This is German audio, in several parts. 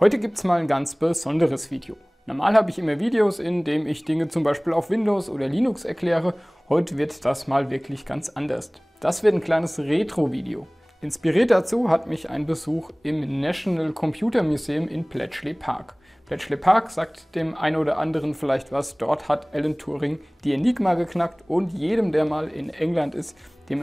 Heute gibt es mal ein ganz besonderes Video. Normal habe ich immer Videos, in denen ich Dinge zum Beispiel auf Windows oder Linux erkläre. Heute wird das mal wirklich ganz anders. Das wird ein kleines Retro-Video. Inspiriert dazu hat mich ein Besuch im National Computer Museum in Bletchley Park. Bletchley Park sagt dem einen oder anderen vielleicht was. Dort hat Alan Turing die Enigma geknackt und jedem, der mal in England ist, dem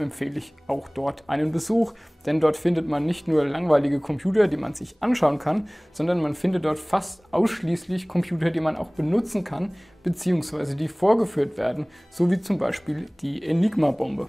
empfehle ich auch dort einen Besuch, denn dort findet man nicht nur langweilige Computer, die man sich anschauen kann, sondern man findet dort fast ausschließlich Computer, die man auch benutzen kann, beziehungsweise die vorgeführt werden, so wie zum Beispiel die Enigma-Bombe.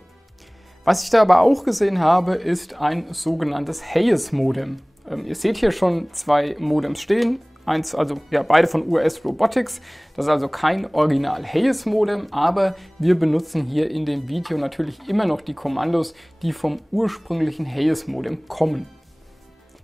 Was ich da aber auch gesehen habe, ist ein sogenanntes Hayes-Modem. Ähm, ihr seht hier schon zwei Modems stehen, Eins, also ja, beide von US Robotics. Das ist also kein Original Hayes Modem, aber wir benutzen hier in dem Video natürlich immer noch die Kommandos, die vom ursprünglichen Hayes Modem kommen.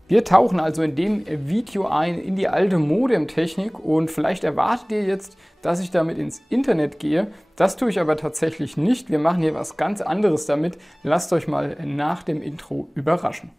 Wir tauchen also in dem Video ein in die alte Modem-Technik und vielleicht erwartet ihr jetzt, dass ich damit ins Internet gehe. Das tue ich aber tatsächlich nicht. Wir machen hier was ganz anderes damit. Lasst euch mal nach dem Intro überraschen.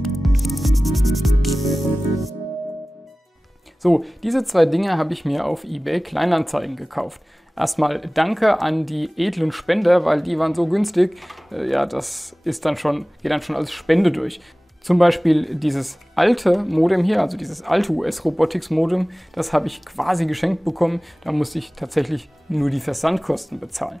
So, diese zwei Dinge habe ich mir auf eBay Kleinanzeigen gekauft. Erstmal danke an die edlen Spender, weil die waren so günstig. Äh, ja, das ist dann schon, geht dann schon als Spende durch. Zum Beispiel dieses alte Modem hier, also dieses alte US Robotics Modem, das habe ich quasi geschenkt bekommen. Da musste ich tatsächlich nur die Versandkosten bezahlen.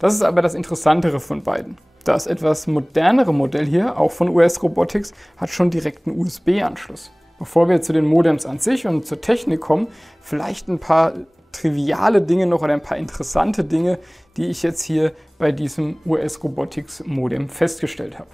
Das ist aber das Interessantere von beiden. Das etwas modernere Modell hier, auch von US Robotics, hat schon direkt einen USB-Anschluss. Bevor wir zu den Modems an sich und zur Technik kommen, vielleicht ein paar triviale Dinge noch oder ein paar interessante Dinge, die ich jetzt hier bei diesem US Robotics Modem festgestellt habe.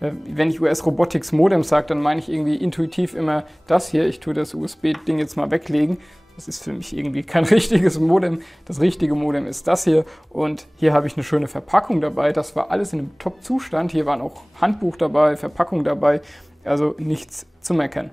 Äh, wenn ich US Robotics Modem sage, dann meine ich irgendwie intuitiv immer das hier. Ich tue das USB-Ding jetzt mal weglegen. Das ist für mich irgendwie kein richtiges Modem. Das richtige Modem ist das hier. Und hier habe ich eine schöne Verpackung dabei. Das war alles in einem Top-Zustand. Hier waren auch Handbuch dabei, Verpackung dabei. Also nichts zu meckern.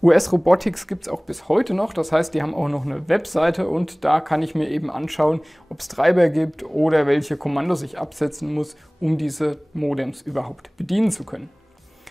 US Robotics gibt es auch bis heute noch, das heißt, die haben auch noch eine Webseite und da kann ich mir eben anschauen, ob es Treiber gibt oder welche Kommandos ich absetzen muss, um diese Modems überhaupt bedienen zu können.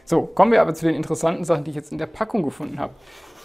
So, kommen wir aber zu den interessanten Sachen, die ich jetzt in der Packung gefunden habe.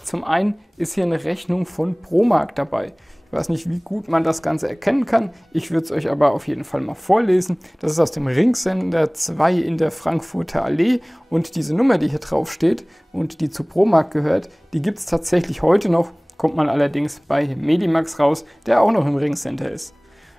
Zum einen ist hier eine Rechnung von Promark dabei. Ich weiß nicht, wie gut man das Ganze erkennen kann. Ich würde es euch aber auf jeden Fall mal vorlesen. Das ist aus dem Ringsender 2 in der Frankfurter Allee. Und diese Nummer, die hier drauf steht und die zu Promark gehört, die gibt es tatsächlich heute noch. Kommt man allerdings bei Medimax raus, der auch noch im Ringcenter ist.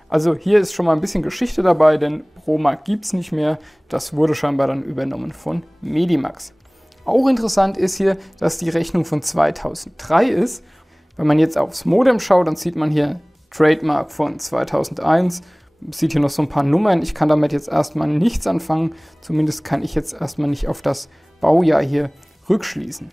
Also hier ist schon mal ein bisschen Geschichte dabei, denn Promark gibt es nicht mehr. Das wurde scheinbar dann übernommen von Medimax. Auch interessant ist hier, dass die Rechnung von 2003 ist wenn man jetzt aufs Modem schaut, dann sieht man hier Trademark von 2001, sieht hier noch so ein paar Nummern. Ich kann damit jetzt erstmal nichts anfangen, zumindest kann ich jetzt erstmal nicht auf das Baujahr hier rückschließen.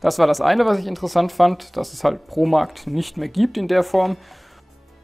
Das war das eine, was ich interessant fand, dass es halt ProMarkt nicht mehr gibt in der Form.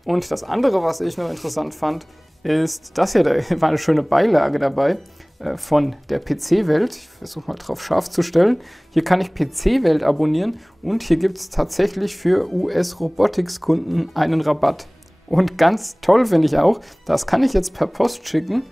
Und das andere, was ich noch interessant fand, ist das hier, da war eine schöne Beilage dabei. Äh, von der PC-Welt. Ich versuche mal drauf scharf zu stellen. Hier kann ich PC-Welt abonnieren und hier gibt es tatsächlich für US-Robotics-Kunden einen Rabatt. Und ganz toll finde ich auch, das kann ich jetzt per Post schicken,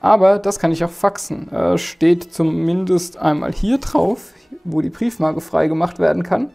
aber das kann ich auch faxen. Äh, steht zumindest einmal hier drauf, wo die Briefmarke freigemacht werden kann.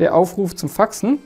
Der Aufruf zum Faxen.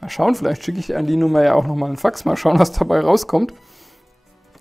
Mal schauen, vielleicht schicke ich an die Nummer ja auch nochmal einen Fax. Mal schauen, was dabei rauskommt.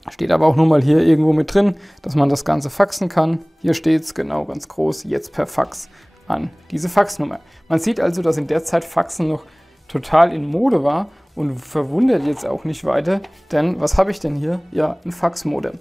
Steht aber auch nur mal hier irgendwo mit drin, dass man das Ganze faxen kann. Hier steht es genau ganz groß, jetzt per Fax an diese Faxnummer. Man sieht also, dass in der Zeit Faxen noch total in Mode war und verwundert jetzt auch nicht weiter, denn was habe ich denn hier? Ja, ein Faxmodem.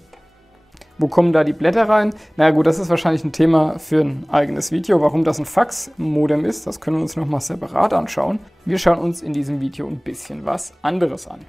Wo kommen da die Blätter rein? Na gut, das ist wahrscheinlich ein Thema für ein eigenes Video. Warum das ein Faxmodem ist, das können wir uns nochmal separat anschauen. Wir schauen uns in diesem Video ein bisschen was anderes an.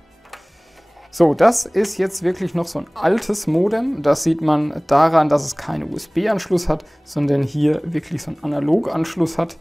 So, das ist jetzt wirklich noch so ein altes Modem. Das sieht man daran, dass es keinen USB-Anschluss hat, sondern hier wirklich so einen Analog-Anschluss hat.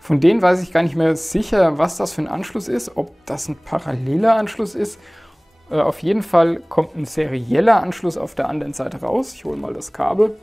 Von denen weiß ich gar nicht mehr sicher, was das für ein Anschluss ist, ob das ein paralleler Anschluss ist. Äh, auf jeden Fall kommt ein serieller Anschluss auf der anderen Seite raus. Ich hole mal das Kabel.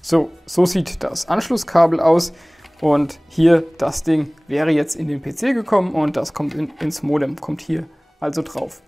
So, so sieht das Anschlusskabel aus. Und hier, das Ding wäre jetzt in den PC gekommen und das kommt in, ins Modem, kommt hier also drauf.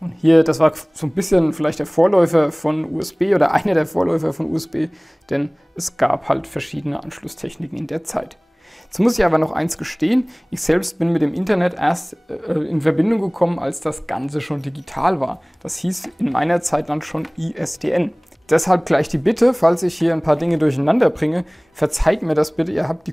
Und hier, das war so ein bisschen vielleicht der Vorläufer von USB oder einer der Vorläufer von USB, denn es gab halt verschiedene Anschlusstechniken in der Zeit. Jetzt muss ich aber noch eins gestehen, ich selbst bin mit dem Internet erst äh, in Verbindung gekommen, als das Ganze schon digital war. Das hieß in meiner Zeit dann schon ISDN. Deshalb gleich die Bitte, falls ich hier ein paar Dinge durcheinander bringe, verzeiht mir das bitte. Ihr habt die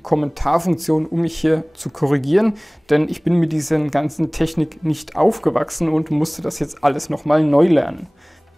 Kommentarfunktion, um mich hier zu korrigieren, denn ich bin mit dieser ganzen Technik nicht aufgewachsen und musste das jetzt alles nochmal neu lernen.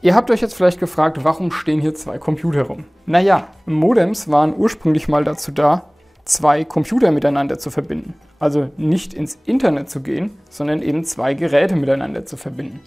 Ihr habt euch jetzt vielleicht gefragt, warum stehen hier zwei Computer rum? Naja, Modems waren ursprünglich mal dazu da, zwei Computer miteinander zu verbinden. Also nicht ins Internet zu gehen, sondern eben zwei Geräte miteinander zu verbinden.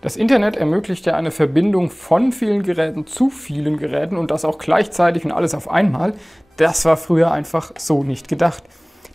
Das Internet ermöglicht ja eine Verbindung von vielen Geräten zu vielen Geräten und das auch gleichzeitig und alles auf einmal. Das war früher einfach so nicht gedacht.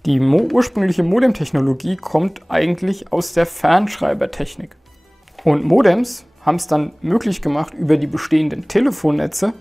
Die mo ursprüngliche Modem-Technologie kommt eigentlich aus der Fernschreibertechnik. Und Modems haben es dann möglich gemacht, über die bestehenden Telefonnetze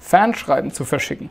Fernschreiben zu verschicken.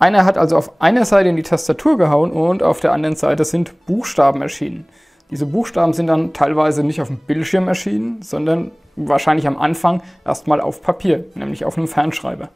Einer hat also auf einer Seite in die Tastatur gehauen und auf der anderen Seite sind Buchstaben erschienen. Diese Buchstaben sind dann teilweise nicht auf dem Bildschirm erschienen, sondern wahrscheinlich am Anfang erstmal auf Papier, nämlich auf einem Fernschreiber.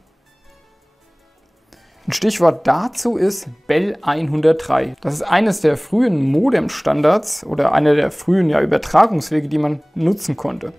Ein Stichwort dazu ist Bell 103. Das ist eines der frühen Modem-Standards oder einer der frühen ja, Übertragungswege, die man nutzen konnte.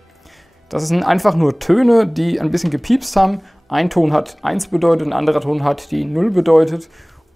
Das sind einfach nur Töne, die ein bisschen gepiepst haben. Ein Ton hat 1 bedeutet, ein anderer Ton hat die 0 bedeutet.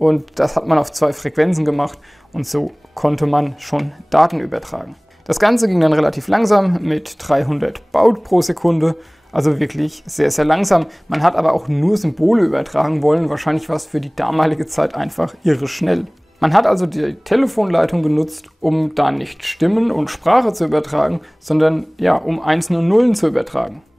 Und das hat man auf zwei Frequenzen gemacht und so konnte man schon Daten übertragen. Das Ganze ging dann relativ langsam mit 300 Baut pro Sekunde, also wirklich sehr, sehr langsam. Man hat aber auch nur Symbole übertragen wollen, wahrscheinlich war es für die damalige Zeit einfach irre schnell. Man hat also die Telefonleitung genutzt, um da nicht Stimmen und Sprache zu übertragen, sondern ja, um Einsen und Nullen zu übertragen.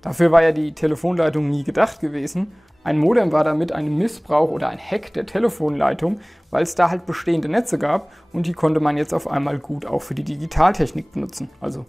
Dafür war ja die Telefonleitung nie gedacht gewesen ein Modem war damit ein Missbrauch oder ein Hack der Telefonleitung, weil es da halt bestehende Netze gab und die konnte man jetzt auf einmal gut auch für die Digitaltechnik benutzen. Also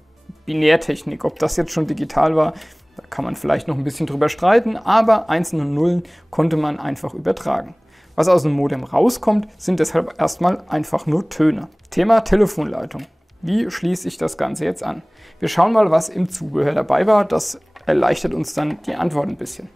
Binärtechnik. Ob das jetzt schon digital war, da kann man vielleicht noch ein bisschen drüber streiten, aber Einsen und Nullen konnte man einfach übertragen. Was aus dem Modem rauskommt, sind deshalb erstmal einfach nur Töne. Thema Telefonleitung. Wie schließe ich das Ganze jetzt an? Wir schauen mal, was im Zubehör dabei war. Das erleichtert uns dann die Antwort ein bisschen.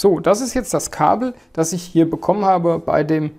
So, das ist jetzt das Kabel, das ich hier bekommen habe bei dem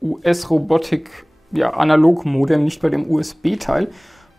US Robotic ja, Analog Modem, nicht bei dem USB-Teil.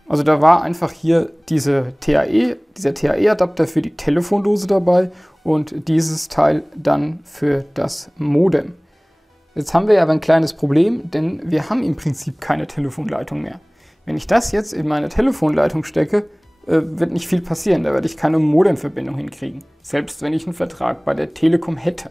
Also da war einfach hier diese TAE, dieser TAE-Adapter für die Telefondose dabei und dieses Teil dann für das Modem. Jetzt haben wir aber ein kleines Problem, denn wir haben im Prinzip keine Telefonleitung mehr. Wenn ich das jetzt in meine Telefonleitung stecke, wird nicht viel passieren. Da werde ich keine Modemverbindung hinkriegen, selbst wenn ich einen Vertrag bei der Telekom hätte.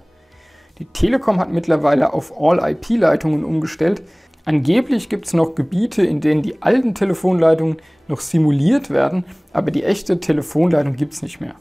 Die Telekom hat mittlerweile auf All-IP-Leitungen umgestellt. Angeblich gibt es noch Gebiete, in denen die alten Telefonleitungen noch simuliert werden, aber die echte Telefonleitung gibt es nicht mehr.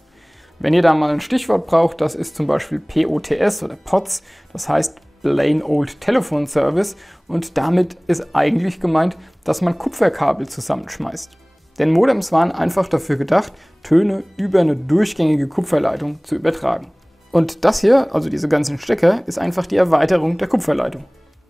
Wenn ihr da mal ein Stichwort braucht, das ist zum Beispiel POTS oder POTS, das heißt Plain Old Telephone Service und damit ist eigentlich gemeint, dass man Kupferkabel zusammenschmeißt. Denn Modems waren einfach dafür gedacht, Töne über eine durchgängige Kupferleitung zu übertragen. Und das hier, also diese ganzen Stecker, ist einfach die Erweiterung der Kupferleitung.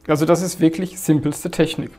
Also das ist wirklich simpelste Technik.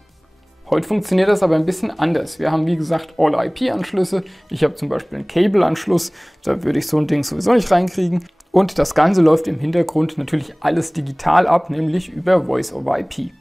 Heute funktioniert das aber ein bisschen anders. Wir haben wie gesagt All-IP-Anschlüsse. Ich habe zum Beispiel einen Cable-Anschluss, da würde ich so ein Ding sowieso nicht reinkriegen. Und das Ganze läuft im Hintergrund natürlich alles digital ab, nämlich über Voice-over-IP.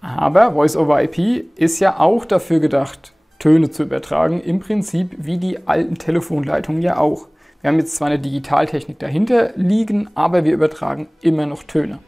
Aber Voice-over-IP ist ja auch dafür gedacht, Töne zu übertragen, im Prinzip wie die alten Telefonleitungen ja auch. Wir haben jetzt zwar eine Digitaltechnik dahinter liegen, aber wir übertragen immer noch Töne.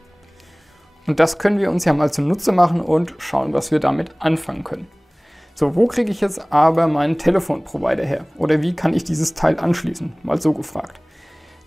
Und das können wir uns ja mal zunutze machen und schauen, was wir damit anfangen können. So, wo kriege ich jetzt aber meinen Telefonprovider her? Oder wie kann ich dieses Teil anschließen? Mal so gefragt.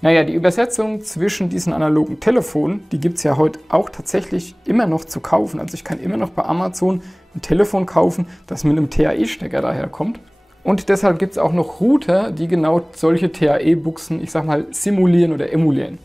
Naja, die Übersetzung zwischen diesen analogen Telefonen, die gibt es ja heute auch tatsächlich immer noch zu kaufen. Also ich kann immer noch bei Amazon ein Telefon kaufen, das mit einem TAE-Stecker daherkommt. Und deshalb gibt es auch noch Router, die genau solche TAE-Buchsen, ich sag mal, simulieren oder emulieren.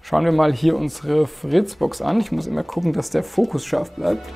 Schauen wir mal hier unsere Fritzbox an. Ich muss immer gucken, dass der Fokus scharf bleibt.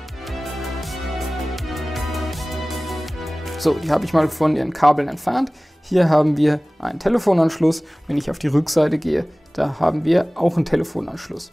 So, die habe ich mal von ihren Kabeln entfernt. Hier haben wir einen Telefonanschluss. Wenn ich auf die Rückseite gehe, da haben wir auch einen Telefonanschluss.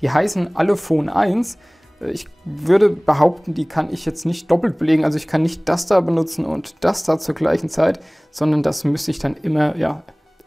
Die heißen alle Phone 1, Äh, ich würde behaupten, die kann ich jetzt nicht doppelt belegen. Also ich kann nicht das da benutzen und das da zur gleichen Zeit, sondern das müsste ich dann immer ja,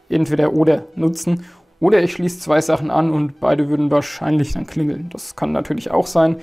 entweder oder nutzen. Oder ich schließe zwei Sachen an und beide würden wahrscheinlich dann klingeln. Das kann natürlich auch sein.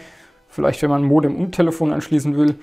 Vielleicht, wenn man Modem und Telefon anschließen will.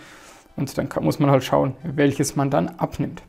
Und dann kann, muss man halt schauen, welches man dann abnimmt.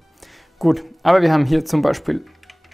Gut, aber wir haben hier zum Beispiel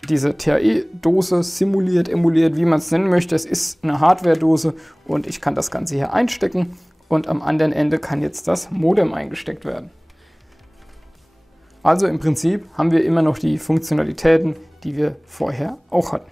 diese TAE-Dose simuliert, emuliert, wie man es nennen möchte. Es ist eine Hardware-Dose und ich kann das Ganze hier einstecken und am anderen Ende kann jetzt das Modem eingesteckt werden. Also im Prinzip haben wir immer noch die Funktionalitäten, die wir vorher auch hatten.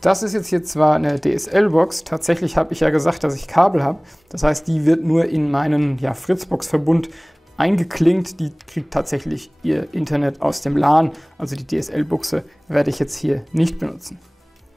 Das ist jetzt hier zwar eine DSL-Box, tatsächlich habe ich ja gesagt, dass ich Kabel habe. Das heißt, die wird nur in meinen ja, Fritzbox-Verbund eingeklinkt. Die kriegt tatsächlich ihr Internet aus dem LAN. Also die DSL-Buchse werde ich jetzt hier nicht benutzen.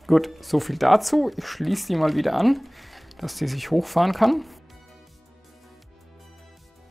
Gut, so viel dazu. Ich schließe die mal wieder an, dass die sich hochfahren kann.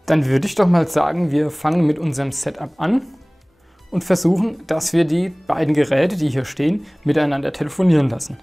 Dann würde ich doch mal sagen, wir fangen mit unserem Setup an und versuchen, dass wir die beiden Geräte, die hier stehen, miteinander telefonieren lassen.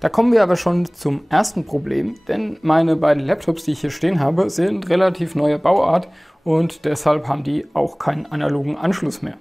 Da kommen wir aber schon zum ersten Problem, denn meine beiden Laptops, die ich hier stehen habe, sind relativ neue Bauart und deshalb haben die auch keinen analogen Anschluss mehr.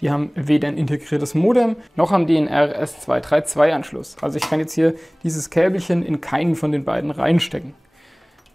Die haben weder ein integriertes Modem, noch haben die einen RS232 Anschluss. Also ich kann jetzt hier dieses Käbelchen in keinen von den beiden reinstecken.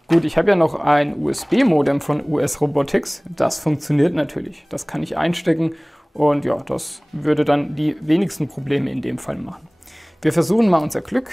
Gut, ich habe ja noch ein USB-Modem von US Robotics. Das funktioniert natürlich. Das kann ich einstecken und ja, das würde dann die wenigsten Probleme in dem Fall machen. Wir versuchen mal unser Glück.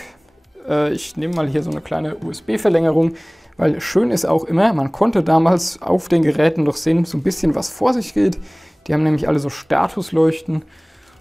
Äh, ich nehme mal hier so eine kleine USB-Verlängerung. Weil schön ist auch immer, man konnte damals auf den Geräten doch sehen, so ein bisschen was vor sich geht. Die haben nämlich alle so Statusleuchten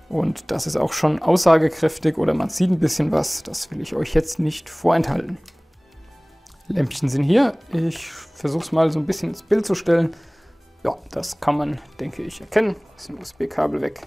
und das ist auch schon aussagekräftig oder man sieht ein bisschen was. Das will ich euch jetzt nicht vorenthalten. Lämpchen sind hier. Ich versuche es mal so ein bisschen ins Bild zu stellen. Ja, das kann man, denke ich, erkennen. Ist ein USB-Kabel weg.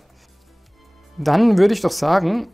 Dann würde ich doch sagen,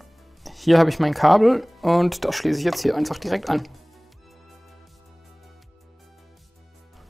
hier habe ich mein Kabel und das schließe ich jetzt hier einfach direkt an.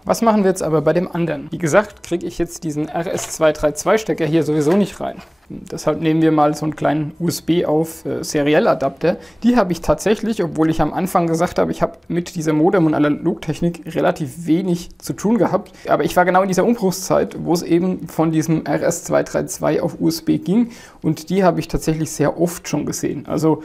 Was machen wir jetzt aber bei dem anderen? Wie gesagt, kriege ich jetzt diesen RS232-Stecker hier sowieso nicht rein. Deshalb nehmen wir mal so einen kleinen USB auf äh, Seriell-Adapter. Die habe ich tatsächlich, obwohl ich am Anfang gesagt habe, ich habe mit dieser Modem- und Analogtechnik relativ wenig zu tun gehabt. Aber ich war genau in dieser Umbruchszeit, wo es eben von diesem RS232 auf USB ging. Und die habe ich tatsächlich sehr oft schon gesehen. Also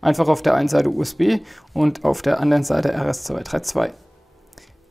einfach auf der einen Seite USB und auf der anderen Seite RS232.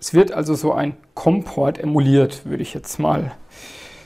Es wird also so ein Komport emuliert, würde ich jetzt mal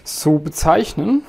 so bezeichnen.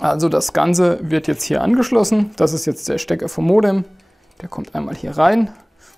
Also das Ganze wird jetzt hier angeschlossen. Das ist jetzt der Stecker vom Modem. Der kommt einmal hier rein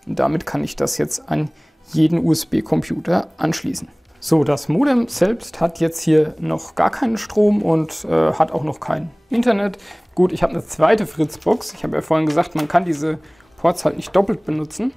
und damit kann ich das jetzt an jeden USB-Computer anschließen. So, das Modem selbst hat jetzt hier noch gar keinen Strom und äh, hat auch noch kein Internet. Gut, ich habe eine zweite Fritzbox. Ich habe ja vorhin gesagt, man kann diese Ports halt nicht doppelt benutzen.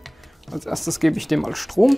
Als erstes gebe ich dem mal Strom.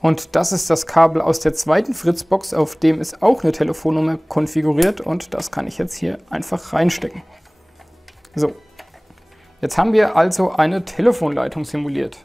Und das ist das Kabel aus der zweiten Fritzbox, auf dem ist auch eine Telefonnummer konfiguriert und das kann ich jetzt hier einfach reinstecken. So, jetzt haben wir also eine Telefonleitung simuliert.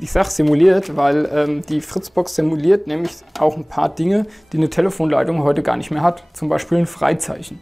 Ich sage simuliert, weil ähm, die Fritzbox simuliert nämlich auch ein paar Dinge, die eine Telefonleitung heute gar nicht mehr hat. Zum Beispiel ein Freizeichen.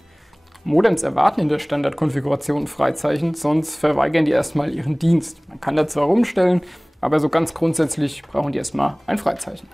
Modems erwarten in der Standardkonfiguration ein Freizeichen, sonst verweigern die erstmal ihren Dienst. Man kann da zwar rumstellen, aber so ganz grundsätzlich brauchen die erstmal ein Freizeichen.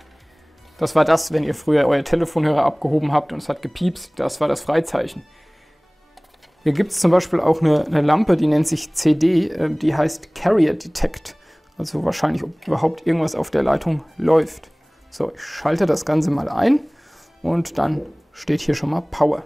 Das war das, wenn ihr früher euer Telefonhörer abgehoben habt und es hat gepiepst, das war das Freizeichen. Hier gibt es zum Beispiel auch eine, eine, Lampe, die nennt sich CD, äh, die heißt Carrier Detect. Also wahrscheinlich, ob überhaupt irgendwas auf der Leitung läuft. So, ich schalte das Ganze mal ein und dann steht hier schon mal Power.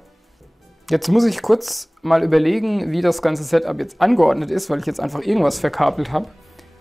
Jetzt muss ich kurz mal überlegen, wie das ganze Setup jetzt angeordnet ist, weil ich jetzt einfach irgendwas verkabelt habe.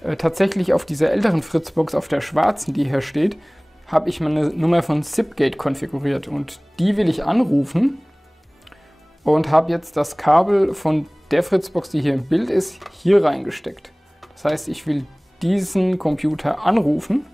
Äh, tatsächlich auf dieser älteren Fritzbox, auf der schwarzen, die hier steht, habe ich meine Nummer von Zipgate konfiguriert und die will ich anrufen und habe jetzt das Kabel von der Fritzbox, die hier im Bild ist, hier reingesteckt. Das heißt, ich will diesen Computer anrufen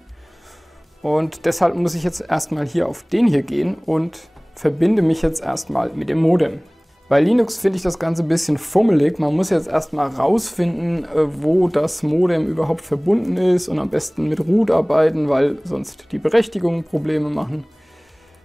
und deshalb muss ich jetzt erstmal hier auf den hier gehen und verbinde mich jetzt erstmal mit dem Modem. Bei Linux finde ich das Ganze ein bisschen fummelig. Man muss jetzt erstmal rausfinden, äh, wo das Modem überhaupt verbunden ist und am besten mit Root arbeiten, weil sonst die Berechtigungen Probleme machen.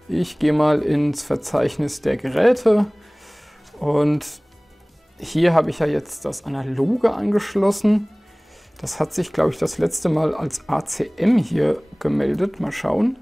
Ich gehe mal ins Verzeichnis der Geräte und hier habe ich ja jetzt das Analoge angeschlossen. Das hat sich, glaube ich, das letzte Mal als ACM hier gemeldet. Mal schauen.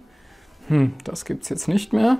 Hm, das gibt es jetzt nicht mehr.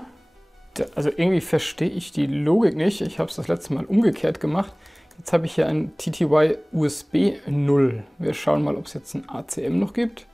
Also irgendwie verstehe ich die Logik nicht. Ich habe es das letzte Mal umgekehrt gemacht. Jetzt habe ich hier ein TTY USB 0. Wir schauen mal, ob es jetzt ein ACM noch gibt.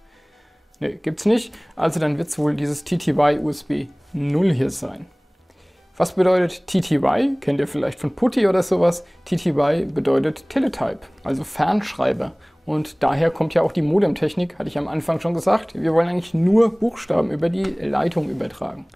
Ne, gibt es nicht. Also dann wird es wohl dieses TTY USB 0 hier sein. Was bedeutet TTY? Kennt ihr vielleicht von Putty oder sowas? TTY bedeutet Teletype, also Fernschreiber. Und daher kommt ja auch die Modemtechnik, hatte ich am Anfang schon gesagt. Wir wollen eigentlich nur Buchstaben über die Leitung übertragen.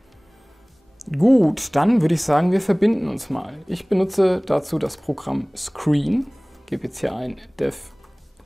Gut, dann würde ich sagen, wir verbinden uns mal. Ich benutze dazu das Programm Screen, gebe jetzt hier ein dev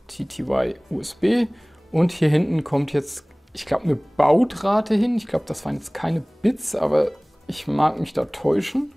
TTY USB und hier hinten kommt jetzt, ich glaube, eine Baudrate hin. Ich glaube, das waren jetzt keine Bits, aber ich mag mich da täuschen.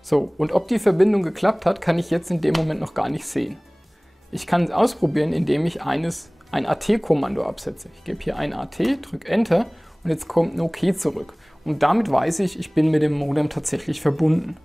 So, und ob die Verbindung geklappt hat, kann ich jetzt in dem Moment noch gar nicht sehen. Ich kann es ausprobieren, indem ich eines, ein AT-Kommando absetze. Ich gebe hier ein AT, drücke Enter und jetzt kommt ein OK zurück. Und damit weiß ich, ich bin mit dem Modem tatsächlich verbunden.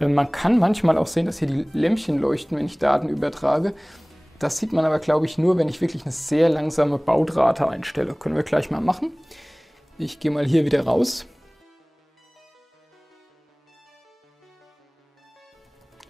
Äh, man kann manchmal auch sehen, dass hier die Lämpchen leuchten, wenn ich Daten übertrage. Das sieht man aber, glaube ich, nur, wenn ich wirklich eine sehr langsame Baudrate einstelle. Können wir gleich mal machen. Ich gehe mal hier wieder raus.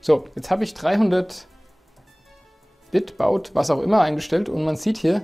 So, jetzt habe ich 300 Bit baut, was auch immer eingestellt und man sieht hier,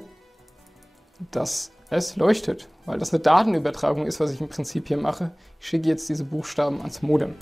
dass es leuchtet, weil das eine Datenübertragung ist, was ich im Prinzip hier mache. Ich schicke jetzt diese Buchstaben ans Modem.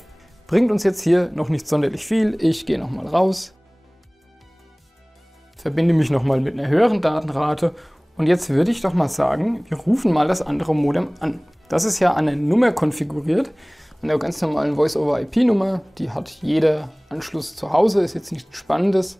Bringt uns jetzt hier noch nicht sonderlich viel. Ich gehe nochmal raus, verbinde mich nochmal mit einer höheren Datenrate und jetzt würde ich doch mal sagen, wir rufen mal das andere Modem an. Das ist ja an eine Nummer konfiguriert, an der ganz normalen Voice-over-IP-Nummer. Die hat jeder Anschluss zu Hause, ist jetzt nichts Spannendes.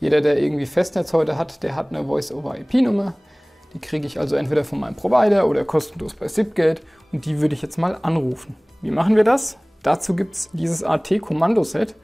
Jeder, der irgendwie Festnetz heute hat, der hat eine Voice-over-IP-Nummer. Die kriege ich also entweder von meinem Provider oder kostenlos bei Zipgate und die würde ich jetzt mal anrufen. Wie machen wir das? Dazu gibt es dieses AT-Kommandoset.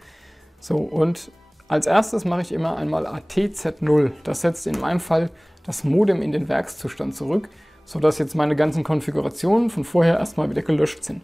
So, und als erstes mache ich immer einmal ATZ0. Das setzt in meinem Fall das Modem in den Werkszustand zurück, sodass jetzt meine ganzen Konfigurationen von vorher erstmal wieder gelöscht sind.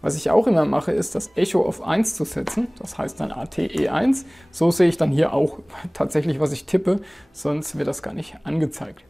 Was ich auch immer mache, ist das Echo auf 1 zu setzen, das heißt dann ATE1. So sehe ich dann hier auch tatsächlich, was ich tippe, sonst wird das gar nicht angezeigt.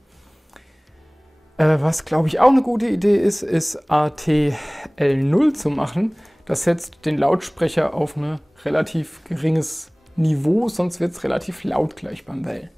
Äh, was glaube ich auch eine gute Idee ist, ist ATL0 zu machen. Das setzt den Lautsprecher auf ein relativ geringes Niveau, sonst wird es relativ laut gleich beim Wählen.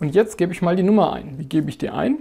Und jetzt gebe ich mal die Nummer ein. Wie gebe ich die ein?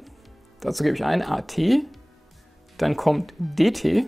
Dazu gebe ich ein AT, dann kommt DT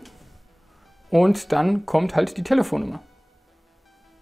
und dann kommt halt die Telefonnummer.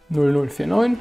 0049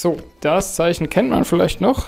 So, das Zeichen kennt man vielleicht noch.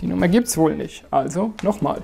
Die Nummer gibt es wohl nicht. Also nochmal.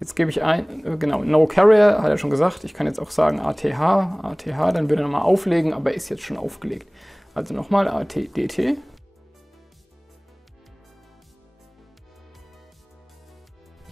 Jetzt gebe ich ein, äh, genau, No Carrier, hat er schon gesagt. Ich kann jetzt auch sagen ATH, ATH, dann würde er nochmal auflegen, aber ist jetzt schon aufgelegt. Also nochmal ATDT.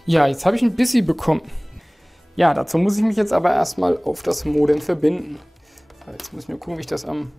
Ja, jetzt habe ich ein Busy bekommen. Ja, dazu muss ich mich jetzt aber erstmal auf das Modem verbinden. Jetzt muss ich nur gucken, wie ich das am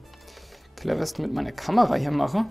cleversten mit meiner Kamera hier mache.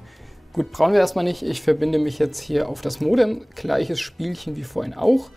Gut, brauchen wir erstmal nicht. Ich verbinde mich jetzt hier auf das Modem. Gleiches Spielchen wie vorhin auch.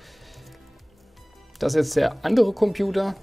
Das ist jetzt der andere Computer.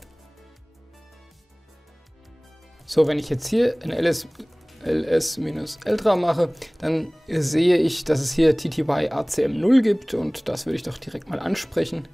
So, wenn ich jetzt hier ein LS ls-ultra mache, dann sehe ich, dass es hier TTY ACM0 gibt und das würde ich doch direkt mal ansprechen.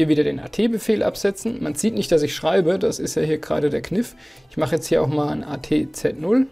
Hier wieder den AT-Befehl absetzen. Man sieht nicht, dass ich schreibe, das ist ja hier gerade der Kniff. Ich mache jetzt hier auch mal ein ATZ0.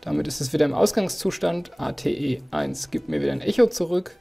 Damit ist es wieder im Ausgangszustand. ATE1 gibt mir wieder ein Echo zurück.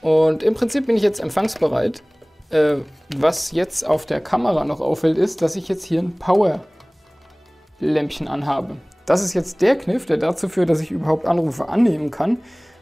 Und im Prinzip bin ich jetzt empfangsbereit. Äh, was jetzt auf der Kamera noch auffällt, ist, dass ich jetzt hier ein Power-Lämpchen anhabe. Das ist jetzt der Kniff, der dazu führt, dass ich überhaupt Anrufe annehmen kann.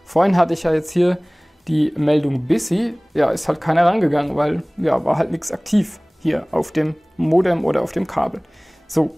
Vorhin hatte ich ja jetzt hier die Meldung Busy. Ja, ist halt keiner rangegangen, weil ja, war halt nichts aktiv hier auf dem Modem oder auf dem Kabel. So,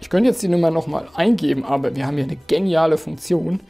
ich könnte jetzt die Nummer nochmal eingeben, aber wir haben hier eine geniale Funktion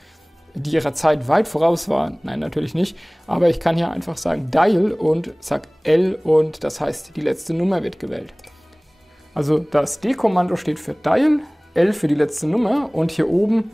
die ihrer Zeit weit voraus war. Nein, natürlich nicht. Aber ich kann hier einfach sagen Dial und sag L und das heißt, die letzte Nummer wird gewählt. Also das D-Kommando steht für Dial, L für die letzte Nummer und hier oben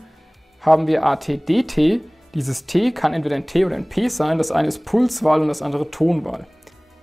haben wir ATDT. Dieses T kann entweder ein T oder ein P sein. Das eine ist Pulswahl und das andere Tonwahl.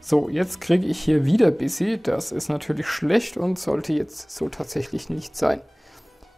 So, jetzt kriege ich hier wieder Busy. Das ist natürlich schlecht und sollte jetzt so tatsächlich nicht sein.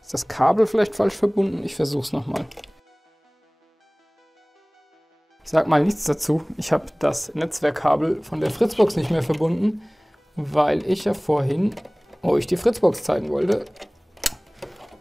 Ist das Kabel vielleicht falsch verbunden? Ich versuche es nochmal. Ich sage mal nichts dazu. Ich habe das Netzwerkkabel von der Fritzbox nicht mehr verbunden, weil ich ja vorhin euch die Fritzbox zeigen wollte.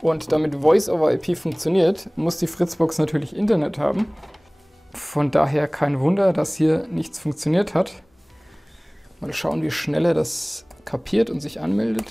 Und damit Voice over IP funktioniert, muss die Fritzbox natürlich Internet haben. Von daher kein Wunder, dass hier nichts funktioniert hat. Mal schauen, wie schnell er das kapiert und sich anmeldet.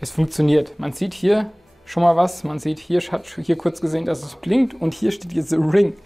Es funktioniert. Man sieht hier schon mal was. Man sieht hier, hat hier kurz gesehen, dass es blinkt und hier steht jetzt Ring.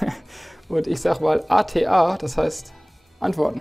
und ich sage mal ATA, das heißt Antworten.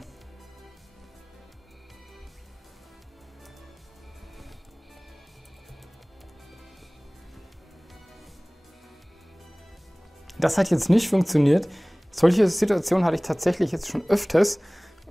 Das hat jetzt nicht funktioniert. Solche Situationen hatte ich tatsächlich jetzt schon öfters.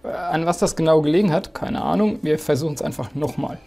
Äh, an was das genau gelegen hat, keine Ahnung. Wir versuchen es einfach nochmal.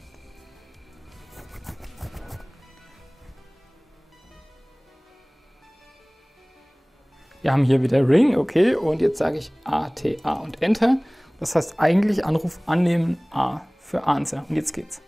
Wir haben hier wieder Ring, okay, und jetzt sage ich ATA und Enter. Das heißt eigentlich Anruf annehmen A für Answer. Und jetzt geht's.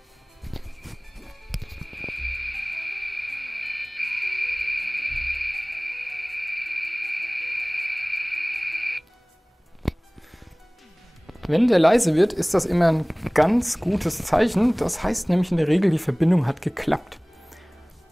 Wenn der leise wird, ist das immer ein ganz gutes Zeichen. Das heißt nämlich in der Regel, die Verbindung hat geklappt.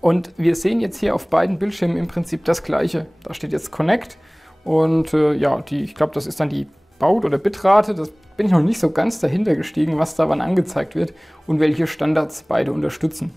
Und wir sehen jetzt hier auf beiden Bildschirmen im Prinzip das gleiche. Da steht jetzt Connect und äh, ja, die, ich glaube, das ist dann die Baut- oder Bitrate. Das bin ich noch nicht so ganz dahinter gestiegen, was da wann angezeigt wird und welche Standards beide unterstützen.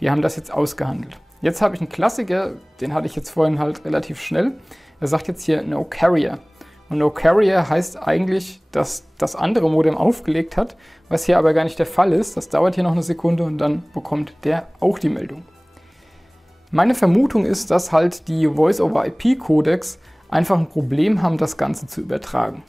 Die haben das jetzt ausgehandelt. Jetzt habe ich einen Klassiker, den hatte ich jetzt vorhin halt relativ schnell. Er sagt jetzt hier No Carrier. Und No Carrier heißt eigentlich, dass das andere Modem aufgelegt hat, was hier aber gar nicht der Fall ist. Das dauert hier noch eine Sekunde und dann bekommt der auch die Meldung. Meine Vermutung ist, dass halt die Voice-over-IP-Codecs einfach ein Problem haben, das Ganze zu übertragen.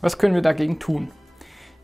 Was können wir dagegen tun?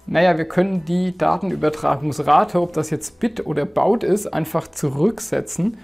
Naja, wir können die Datenübertragungsrate, ob das jetzt Bit oder Baut ist, einfach zurücksetzen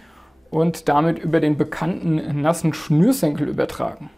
und damit über den bekannten nassen Schnürsenkel übertragen.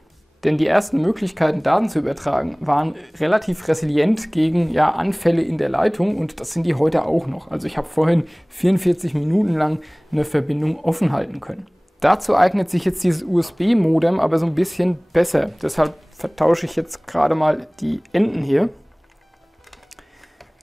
Denn die ersten Möglichkeiten, Daten zu übertragen, waren relativ resilient gegen ja, Anfälle in der Leitung und das sind die heute auch noch. Also ich habe vorhin 44 Minuten lang eine Verbindung offen halten können. Dazu eignet sich jetzt dieses USB-Modem aber so ein bisschen besser. Deshalb vertausche ich jetzt gerade mal die Enden hier,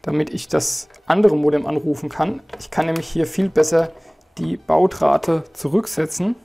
damit ich das andere Modem anrufen kann. Ich kann nämlich hier viel besser die Bautrate zurücksetzen.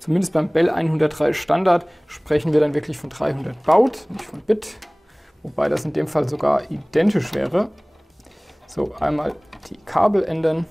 Zumindest beim Bell 103 Standard sprechen wir dann wirklich von 300 Baut, nicht von Bit, wobei das in dem Fall sogar identisch wäre. So, einmal die Kabel ändern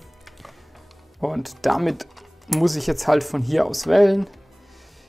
und damit muss ich jetzt halt von hier aus wählen.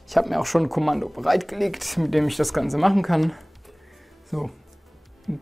Ich habe mir auch schon ein Kommando bereitgelegt, mit dem ich das Ganze machen kann. So,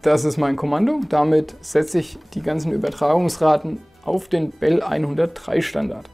das ist mein Kommando. Damit setze ich die ganzen Übertragungsraten auf den Bell 103 Standard.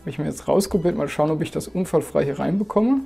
Habe ich mir jetzt rauskopiert, mal schauen, ob ich das unfallfrei hier reinbekomme.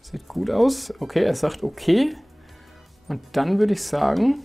Sieht gut aus. Okay, er sagt okay. Und dann würde ich sagen,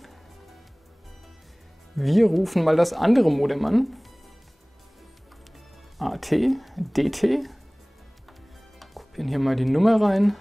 wir rufen mal das andere Modem an. AT, DT. Kopieren hier mal die Nummer rein.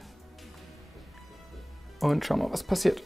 Und schauen mal, was passiert.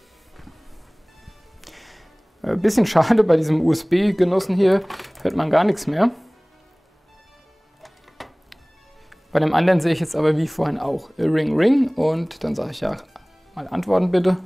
Ein äh, bisschen schade bei diesem USB-Genossen hier, hört man gar nichts mehr. Bei dem anderen sehe ich jetzt aber wie vorhin auch Ring Ring und dann sage ich ja mal antworten bitte.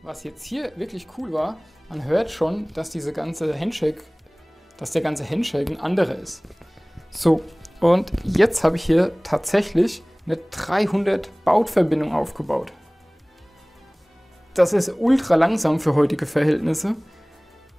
Was jetzt hier wirklich cool war, man hört schon, dass diese ganze Handshake, dass der ganze Handshake ein anderer ist. So, und jetzt habe ich hier tatsächlich eine 300 Bautverbindung aufgebaut. Das ist ultra langsam für heutige Verhältnisse.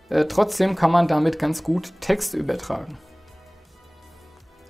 Äh, trotzdem kann man damit ganz gut Text übertragen.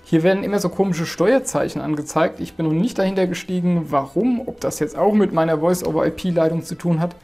Hier werden immer so komische Steuerzeichen angezeigt. Ich bin noch nicht dahinter gestiegen, warum, ob das jetzt auch mit meiner Voice-over-IP-Leitung zu tun hat.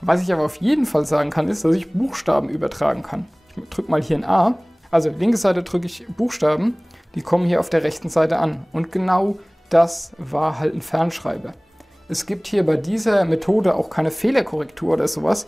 Was ich aber auf jeden Fall sagen kann, ist, dass ich Buchstaben übertragen kann. Ich drücke mal hier ein A. Also linke Seite drücke ich Buchstaben, die kommen hier auf der rechten Seite an. Und genau das war halt ein Fernschreiber. Es gibt hier bei dieser Methode auch keine Fehlerkorrektur oder sowas.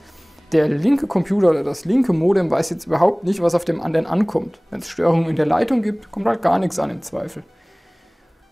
Der linke Computer oder das linke Modem weiß jetzt überhaupt nicht, was auf dem anderen ankommt. Wenn es Störungen in der Leitung gibt, kommt halt gar nichts an im Zweifel.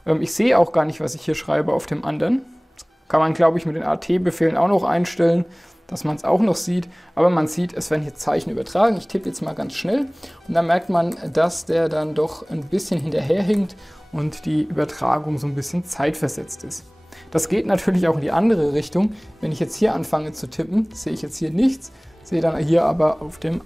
Ähm, ich sehe auch gar nicht, was ich hier schreibe auf dem anderen. Das kann man, glaube ich, mit den AT-Befehlen auch noch einstellen, dass man es auch noch sieht. Aber man sieht, es werden hier Zeichen übertragen. Ich tippe jetzt mal ganz schnell und dann merkt man, dass der dann doch ein bisschen hinterherhinkt und die Übertragung so ein bisschen zeitversetzt ist. Das geht natürlich auch in die andere Richtung. Wenn ich jetzt hier anfange zu tippen, sehe ich jetzt hier nichts, sehe dann hier aber auf dem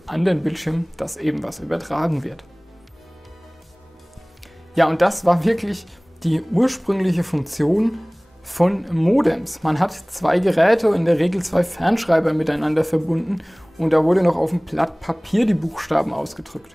anderen Bildschirm, dass eben was übertragen wird. Ja, und das war wirklich die ursprüngliche Funktion von Modems. Man hat zwei Geräte, in der Regel zwei Fernschreiber miteinander verbunden und da wurde noch auf dem Blatt Papier die Buchstaben ausgedrückt.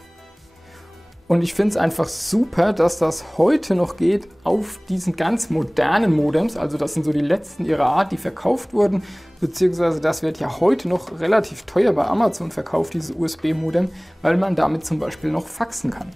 Und ich finde es einfach super, dass das heute noch geht auf diesen ganz modernen Modems. Also das sind so die letzten ihrer Art, die verkauft wurden. Beziehungsweise das wird ja heute noch relativ teuer bei Amazon verkauft, dieses USB-Modem, weil man damit zum Beispiel noch faxen kann.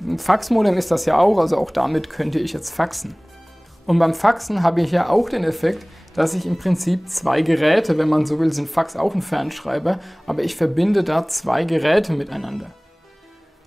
Ein Faxmodem ist das ja auch, also auch damit könnte ich jetzt faxen. Und beim Faxen habe ich ja auch den Effekt, dass ich im Prinzip zwei Geräte, wenn man so will, sind Fax auch ein Fernschreiber, aber ich verbinde da zwei Geräte miteinander.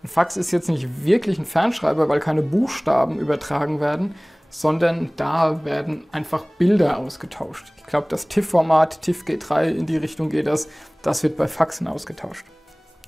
Ein Fax ist jetzt nicht wirklich ein Fernschreiber, weil keine Buchstaben übertragen werden, sondern da werden einfach Bilder ausgetauscht. Ich glaube, das TIFF-Format, TIFF G3, in die Richtung geht das, das wird bei Faxen ausgetauscht.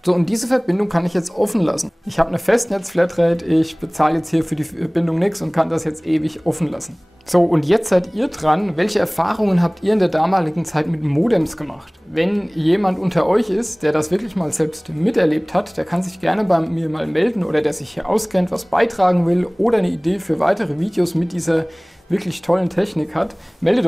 So, und diese Verbindung kann ich jetzt offen lassen. Ich habe eine Festnetz-Flatrate, ich bezahle jetzt hier für die Verbindung nichts und kann das jetzt ewig offen lassen. So, und jetzt seid ihr dran. Welche Erfahrungen habt ihr in der damaligen Zeit mit Modems gemacht? Wenn jemand unter euch ist, der das wirklich mal selbst miterlebt hat, der kann sich gerne bei mir mal melden oder der sich hier auskennt, was beitragen will oder eine Idee für weitere Videos mit dieser wirklich tollen Technik hat. Meldet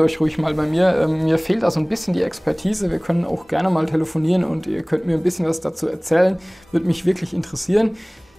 euch ruhig mal bei mir. Ähm, mir fehlt da so ein bisschen die Expertise. Wir können auch gerne mal telefonieren und ihr könnt mir ein bisschen was dazu erzählen. Würde mich wirklich interessieren.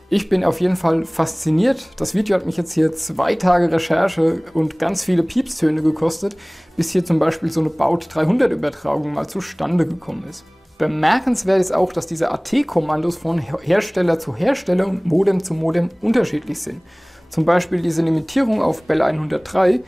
Ich bin auf jeden Fall fasziniert. Das Video hat mich jetzt hier zwei Tage Recherche und ganz viele Piepstöne gekostet, bis hier zum Beispiel so eine Baut 300 Übertragung mal zustande gekommen ist. Bemerkenswert ist auch, dass diese AT-Kommandos von Hersteller zu Hersteller und Modem zu Modem unterschiedlich sind. Zum Beispiel diese Limitierung auf Bell 103,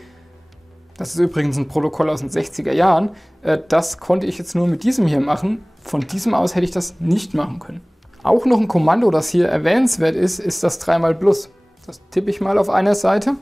das ist übrigens ein Protokoll aus den 60er Jahren, äh, das konnte ich jetzt nur mit diesem hier machen. Von diesem aus hätte ich das nicht machen können. Auch noch ein Kommando, das hier erwähnenswert ist, ist das 3 plus. Das tippe ich mal auf einer Seite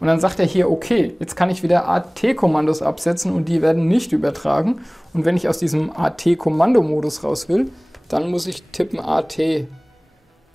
und dann sagt er hier, okay, jetzt kann ich wieder AT-Kommandos absetzen und die werden nicht übertragen. Und wenn ich aus diesem AT-Kommando-Modus raus will, dann muss ich tippen AT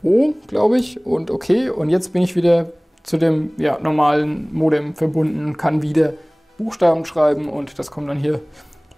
O, glaube ich, und okay. Und jetzt bin ich wieder zu dem ja, normalen Modem verbunden und kann wieder Buchstaben schreiben und das kommt dann hier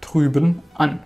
drüben an.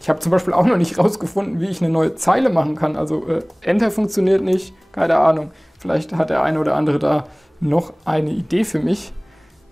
Ich habe zum Beispiel auch noch nicht rausgefunden, wie ich eine neue Zeile machen kann. Also äh, Enter funktioniert nicht, keine Ahnung. Vielleicht hat der eine oder andere da noch eine Idee für mich,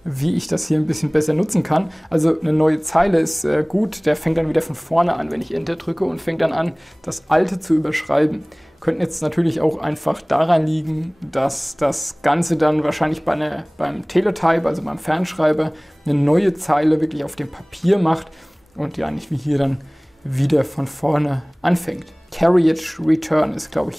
wie ich das hier ein bisschen besser nutzen kann. Also eine neue Zeile ist äh, gut, der fängt dann wieder von vorne an, wenn ich Enter drücke und fängt dann an, das alte zu überschreiben. Könnten jetzt natürlich auch einfach daran liegen, dass das Ganze dann wahrscheinlich bei einer, beim Teletype, also beim Fernschreiber, eine neue Zeile wirklich auf dem Papier macht und ja nicht wie hier dann wieder von vorne anfängt. Carriage Return ist, glaube ich,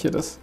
hier das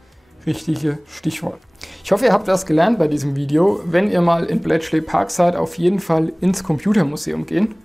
richtige Stichwort. Ich hoffe, ihr habt was gelernt bei diesem Video. Wenn ihr mal in Bletchley Park seid, auf jeden Fall ins Computermuseum gehen.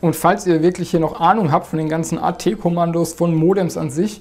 Und falls ihr wirklich hier noch Ahnung habt von den ganzen AT-Kommandos, von Modems an sich,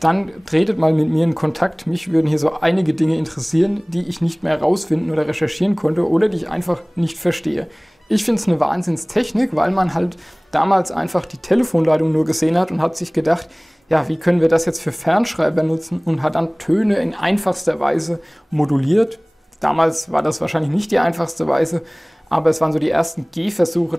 dann tretet mal mit mir in Kontakt. Mich würden hier so einige Dinge interessieren, die ich nicht mehr herausfinden oder recherchieren konnte oder die ich einfach nicht verstehe. Ich finde es eine Wahnsinnstechnik, weil man halt damals einfach die Telefonleitung nur gesehen hat und hat sich gedacht, ja, wie können wir das jetzt für Fernschreiber nutzen und hat dann Töne in einfachster Weise moduliert. Damals war das wahrscheinlich nicht die einfachste Weise, aber es waren so die ersten Gehversuche,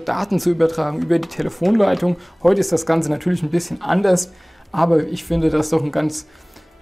Daten zu übertragen über die Telefonleitung. Heute ist das Ganze natürlich ein bisschen anders, aber ich finde das doch eine ganz,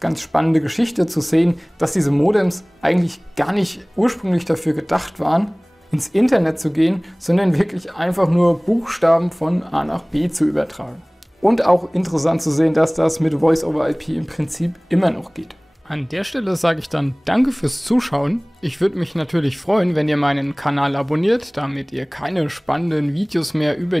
ganz spannende Geschichte zu sehen, dass diese Modems eigentlich gar nicht ursprünglich dafür gedacht waren, ins Internet zu gehen, sondern wirklich einfach nur Buchstaben von A nach B zu übertragen. Und auch interessant zu sehen, dass das mit Voice-over-IP im Prinzip immer noch geht. An der Stelle sage ich dann Danke fürs Zuschauen. Ich würde mich natürlich freuen, wenn ihr meinen Kanal abonniert, damit ihr keine spannenden Videos mehr über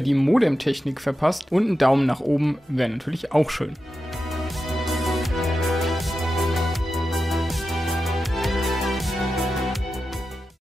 die Modemtechnik verpasst. Und ein Daumen nach oben wäre natürlich auch schön.